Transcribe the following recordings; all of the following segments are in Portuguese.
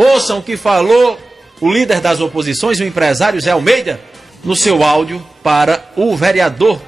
Ouçam o que falou o líder das oposições, o empresário Zé Almeida, no seu áudio para o vereador,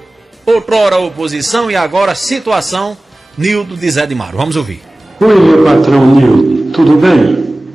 outrora oposição e agora situação, Nildo de Zé de Maro. Vamos ouvir. Oi, meu patrão Nildo, tudo bem?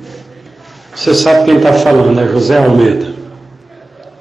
Você sabe quem está falando, é José Almeida.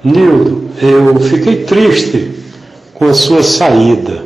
Nildo, eu fiquei triste com a sua saída.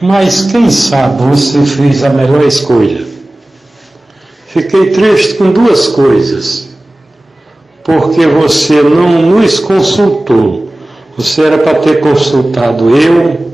Mas quem sabe você fez a melhor escolha. Fiquei triste com duas coisas porque você não nos consultou. Você era para ter consultado eu,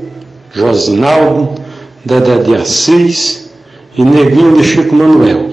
Josinaldo, Dedé de Assis e Neguinho de Chico Manuel.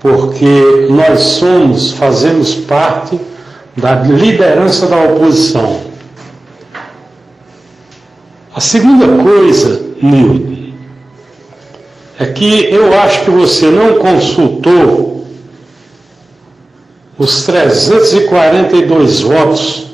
Porque nós somos, fazemos parte da liderança da oposição. A segunda coisa, Nildo, é que eu acho que você não consultou os 342 votos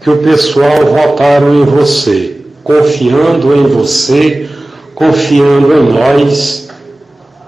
que o pessoal votaram em você, confiando em você, confiando em nós.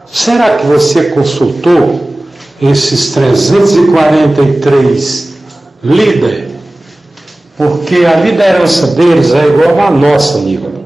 Será que você consultou esses 343 líderes? Porque a liderança deles é igual à nossa, amigo.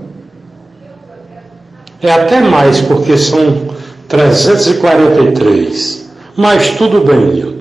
É até mais, porque são 343. Mas tudo bem, Nilton.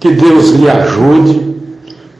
Que Deus lhe ajude,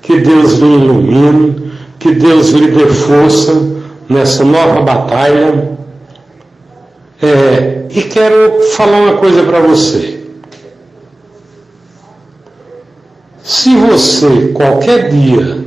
que Deus lhe ilumine, que Deus lhe dê força nessa nova batalha. É, e quero falar uma coisa para você. Se você qualquer dia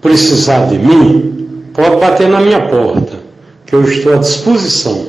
precisar de mim, pode bater na minha porta, que eu estou à disposição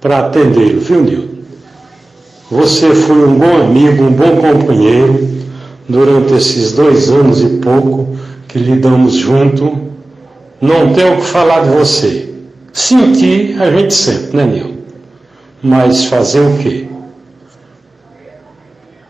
para atendê-lo, viu, Nilton? Você foi um bom amigo, um bom companheiro durante esses dois anos e pouco que lidamos junto. Não tenho o que falar de você. Sentir a gente sente, né, Nil? Mas fazer o quê?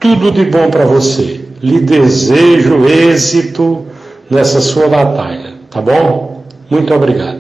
Tudo de bom para você. Lhe desejo êxito nessa sua batalha, tá bom? Muito obrigado.